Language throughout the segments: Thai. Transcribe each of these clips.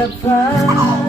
กับฝัน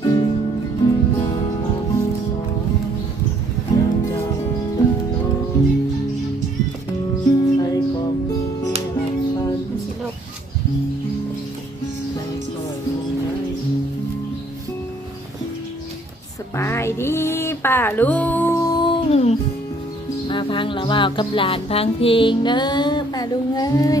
กับหลานพังเพลงเด้อป้าลุงเอ้ย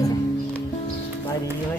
ไปดีไหม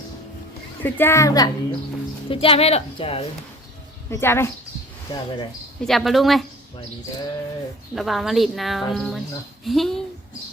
คือจ้าลูกไปอะดีอยู่คือจ้าไหมลูกจ้าเลยคือจ้าไหมจ้าไปไหนคือจ้าป้าลุงไหมไปดีเด้อระบาวมาลิดน้ไปดีำมันเนาะ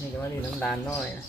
นี่ก็ว่านี่น้ำตาลน้อยนะ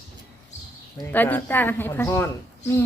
ตอนที่ตาให้มันพักห้อนนี่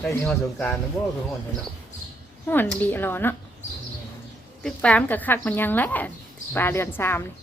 ใกล้ที่ห้อนสงกรารนะบ่คือห้อนเนาะห่วนดีอร่อยเนาะตึกปลามนกับคักมันยังแหละปลาเรือนซามนี่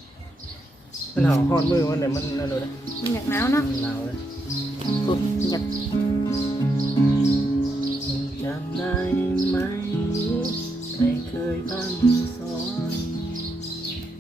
มันหาวห้อนมือมันเลยมันนั่นเลยนะมันอยากหนาวเนาะมันหนาวเลยปุ๊บอยากจำได้ไหมไม่เคยพันสอน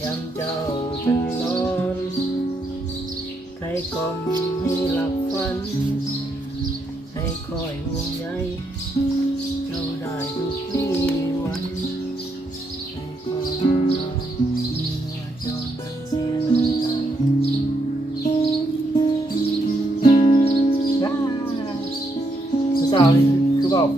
ยามเจ้าจะนอนใครก็มีหลับฝัน ให้คอยห่วงใย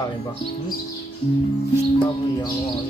อบออกพี่สาวเห็นปะเข้าไปยอง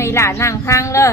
ในหลานนั่งข้างเลย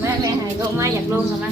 แม่แม่หายลงมาอยากลงกันไหม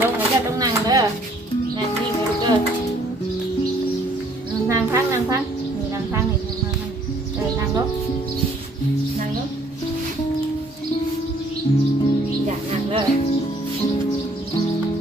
ลงไหนจะต้องนั่งเด้อนั่งนี่ไปเด้อนั่งข้างนั่งข้างนี่นั่งข้างนี่นั่งข้างเออนั่งลงนั่งลงอยากนั่งเด้อ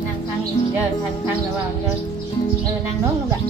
นั่งข้างนี่เด้อทันข้างระหว่างเด้อเออนั่งลงลงแบบ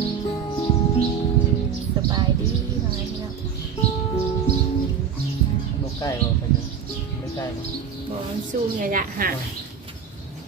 บ่บอกมันซูมระยะห่าง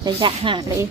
ระยะห่างเลย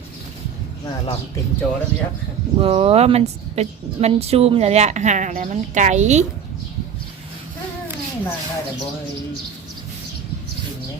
หน้าลำติ่มโจแล้วพี่ครับบอกมันเป็นมันซูมระยะห่างแหละมันไกลนั่งได้แต่บ่ให้กินนี่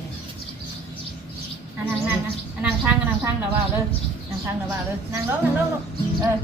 อันนั่งนั่งอะอันนั่งข้างอันนั่งข้างระเบาเลยนั่งข้างระเบาเลยนั่งลงนั่งลงลงเออ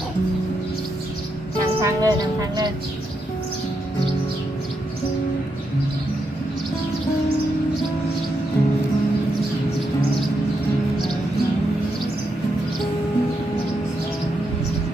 นั่ ทางเลยนำทางเลย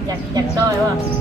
อยากอยากต้อยวะ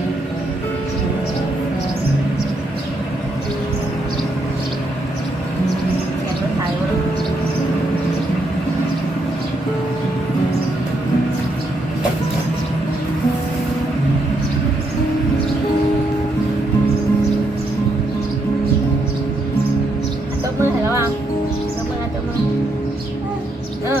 เออ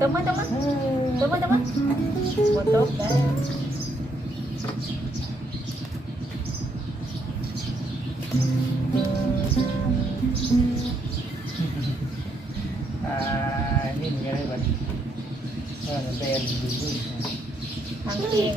ตบมือ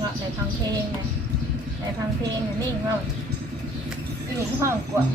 อะในฟังเพลงนะในฟังเพลงนิ่งเราอยู่ห้องกวด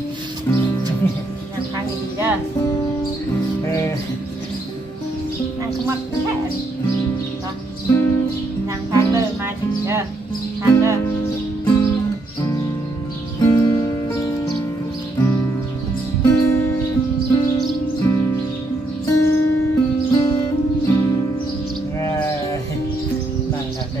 นั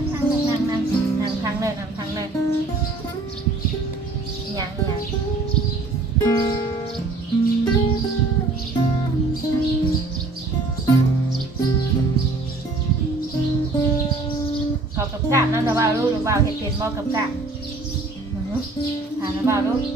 ่งครับเลยนั่งนั่งนั่งนั่งนั่งนั่งทางเดินนั่ง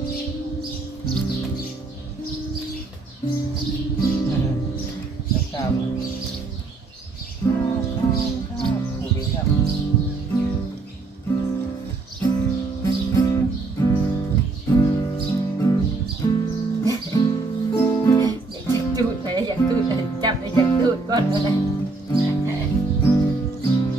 ทา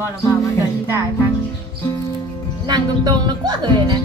บ่แล้วบ่มาเดินที่ได้พังนั่งตรงๆแล้วก็เลยนะ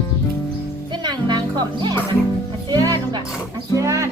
ก็นั่งนั่งขอมแท้นะอาเชื่อนกะอาเชื่อน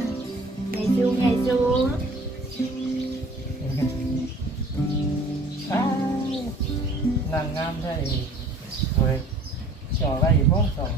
ใหญ่จูงใหญ่จูงอ้าวนั่งงามได้เว้ยจอได้บ้องสอง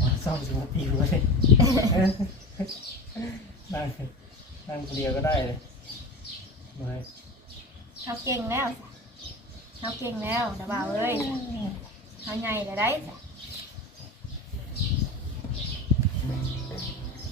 วันสองสิบหกปีเว้ยนั่งนั่งคนเดียวก็ได้เลยเว้ยเขาเก่งแล้ว เขาเก่งแล้วแต่บ่าวเอ้ยเขาใหญ่แต่ได้จ้ะ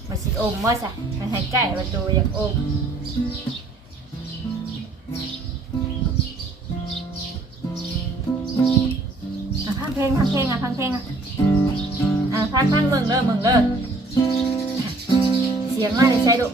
มาสิอมว่าจ้ะมันให้ไก่ประตูอยากอมอะพังเพลงพังเพลงอะพังเพลงอะอะพังพังมึงเด้อมึงเด้อเสียงมาเลยใช่ดุ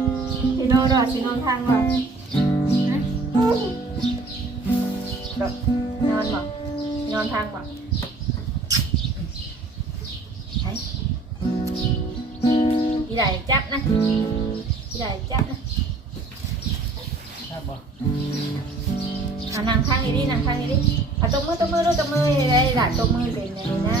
ตบมือเป็นไงนะ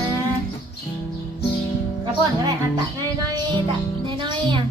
กระพ่อนก็ได้อันตัดน้อยๆตัดน้อยๆอะ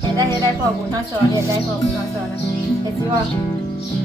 เห็นได้ได้พอบุญทอดสอนเห็นได้พอบุญทอดสอนนะเห็นสิว่า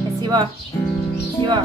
เห็นสิว่าสิว่า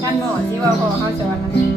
ขั้นหมอสิว่าพอเขาสอนนะ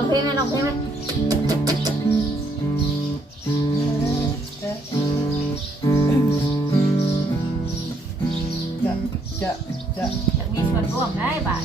อย่าลองเพลงไหมลองเพลงไหมจะจะจะจะมีส่วนร่วมได้บ่า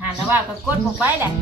หันแล้วว่าก็กดผมไปแหละ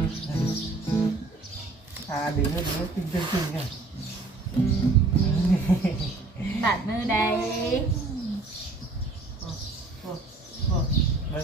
อ่าดึงดึงตึงตึงตึงเนี่ยตัดมือได้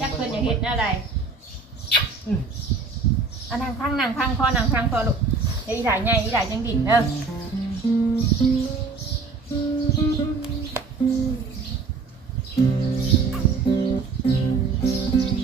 จักเพิ่นอย่าเฮ็ดแนวใดอืมเอานนางพังนางพังพอนางพังพอลูกเดี๋ยวอีหลายใหญ่อีหลายจังดิ่นเด้อ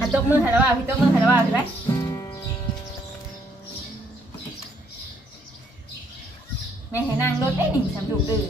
อะตบมือให้แล้วว่าพี่ตบมือให้แล้วว่าเห็นไหมแม่ให้นั่งรถได้หนึ่งสามดุดื้อ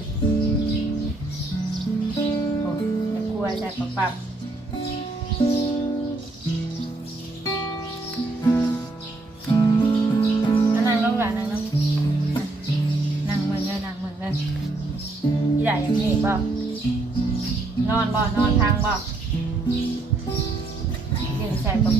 โอ้ยกลัวใจปับปับ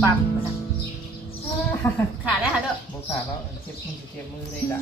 ปับปับมันน่ะขาดแล้วค่ะเด้อบอกขาดแล้วเจ็บมือเจ็บมือเลยล่ะ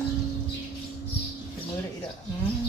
เจ็บมือเลยอีกอะอืม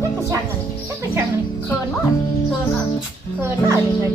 ไม่กระชังมันไม่กระชังมันเคินมากเคินมากเคินมากเลย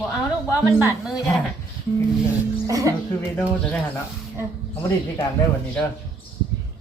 บอกเอาลูกบอกมันบาดมือจ้ะนะมันคือวิดีโอจะได้หันเนาะเออเอามาดิที่การได้วันนี้เด้อ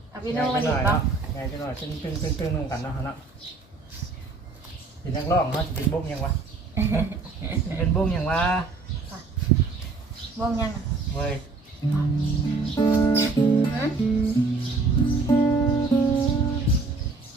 เอาพี่โน่มาดิหน่อยบอเนาะกไงจะหน่อยตึ้งตึ้งตึ้งตึ้งลงกันเนาะเนาะเป็นนักร้องเนาะจะเป็นบุ้งยังวะเป็นบุ้งยังวะบ้องยังอะเว้ย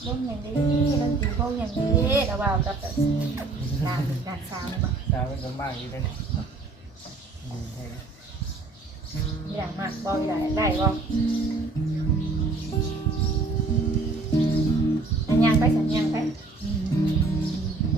ฮะบ้องอย่างนี้เราตีบ้งอย่างนี้เราเอากับแบบนางนางสาวเลยบอกดาวเป็นคนบ้างอยู่ได้เนี่ยดีใช่ไหมอย่างมากบอกอย่างได้บอกอันยังไปสัญญางไป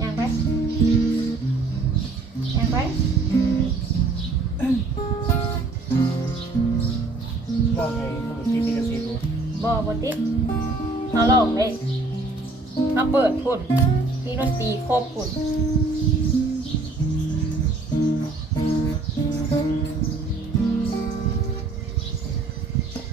ยังไปยังไปมองไงดูที่มีกระสีดูบอกบติดเขาลองเลย เปิดพุ่นที่ดนตรีครบพุ่น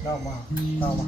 เล่ามาเล่ามา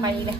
ไปเลย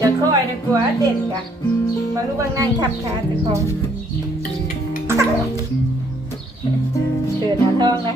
จะคอยนะกลัวเต้นกะบางลูกบางนั่งขับขาจะคองเดินหาท้องนะ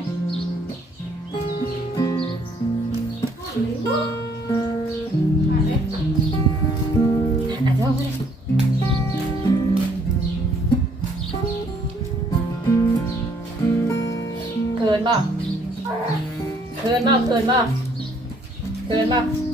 อะท้องเลยเคินบ่เคินบ่เคินบ่เคินบ่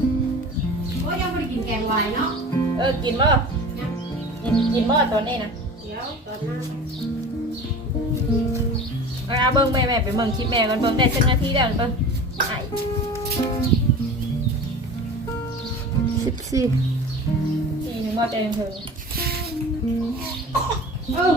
กินแกงวายเนาะเออกินบ่กินกินบ่ตอนนี้นะเดี๋ยวตอนหน้าเอาเอาเบิ่งแม่แม่ไปเบิ่งคลิปแม่ก่อนเบิ่งได้สักนาทีแล้วเบิ่งไอ้สิบสี่สี่หนึ่งบ่ใจเพิ่งเออ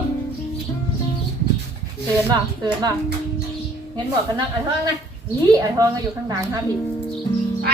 เตือนบ่เตือนบ่เห็นบอกกันนักไอ้ท้องนะนี่ไอ้ท้องก็อยู่ข้างหลังครับพี่ไป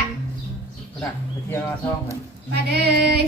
ไปน่ะไปเที่ยวท่องกัน ไปเด้ย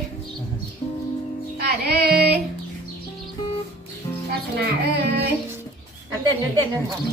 ไปเด้ยศาสนาเอ้ยน้ำเต้นน้ำเต้นน้ำเต้น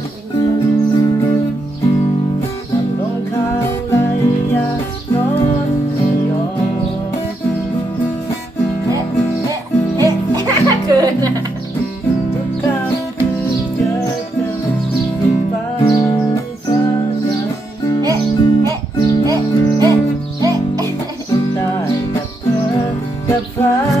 ฟ้า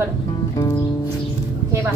ป่ะลูกโอเคป่ะ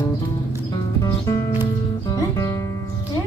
เอ๊ะเอ๊ะ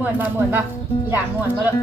มวนป่ะมวนป่ะอีด่ามวนป่ะลูก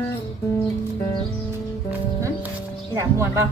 อีด่ามวนป่ะ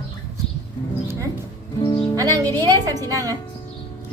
อันนั่งดีๆได้แซมสีนั่งไง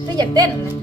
ก็อยากเต้นนะ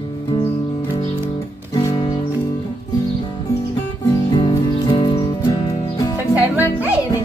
ตั้งใจมากได้เลย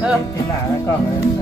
เออเป็นหน้าแล้วกล้องเลย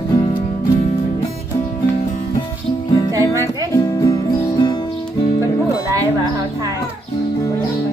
เป็นผู้ได้ป่ะเขาทายบ่อยากไป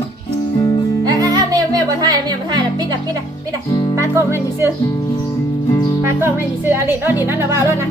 อะอะอะแม่แม่บ่ทายแม่บ่ทายปิดละปิดละปิดละปากล้องแม่สิซื้อปากกล้องแม่สิซื้ออลิดอดีนั่นละบ่าแล้วนะ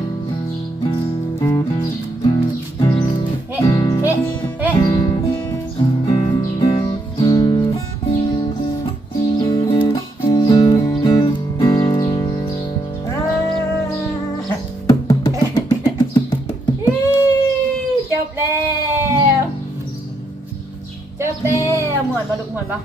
เฮ้เฮ้ บ่ลูกม่วนบ่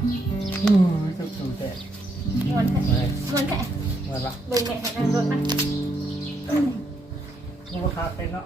โอ้ยสุดสุดแต่ม่วนแท้ม่วนแท้เหมือนละเบิ่งแม่ให้นั่งรถมหมูราคาเป็นเนาะ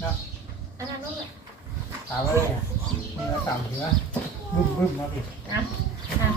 เนาะอันนั้นลูกเลยถามว่าเนี่ยเนื้อต่ำเนื้อบึ้มบึ้มมาพี่นะนะ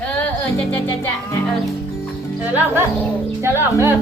เออเออจะจะจะจะเนี่ยเออเธอลองเด้อจะลองเด้อ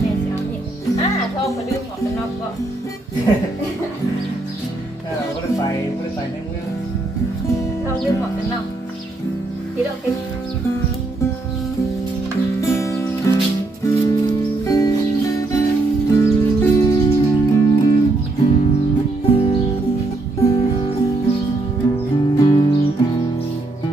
แม่เสียงนี่อ่าโทรไปลืมออกไปนอกก็ ไม่ได้ไปไม่ได้ไปในเมืองโทรลืมหมวกกันน็อกที่เราเป็น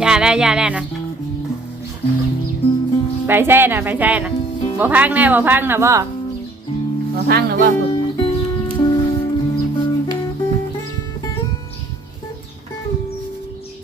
อย่าแล้วอย่าแล้วนะไปแช่ นะไปแช่นะบ่พังแน่บ่พังนะบ่บ่พังนะบ่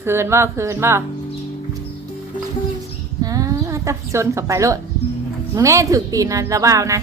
คืนบ่คืนบ่อ่าตะชนเข้าไปโลดมึงแน่ถึกตีนนะระบ้าวนะ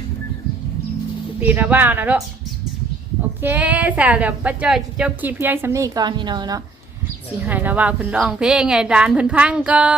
ถึกตีนระบ้าวนะโลดโอเคสาวเดี๋ยวป้าจ้อยจะจบคลิปเพียงสำนีก่อนพี่น้องเนาะสิให้แล้วว่าเพิ่นร้องเพลงไงดานเพิ่นพังก่อ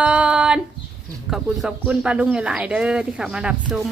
นขอบคุณขอบคุณป้าลุงหลายๆเด้อที่เข้ามารับชม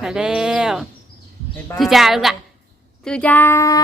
ไปแล้วบ๊ายบายถือจ้าลูกละถือจ้า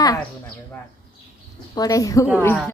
บ๊ายบายคุณหน่อยบ๊ายบาย บ่ได้หู จ้า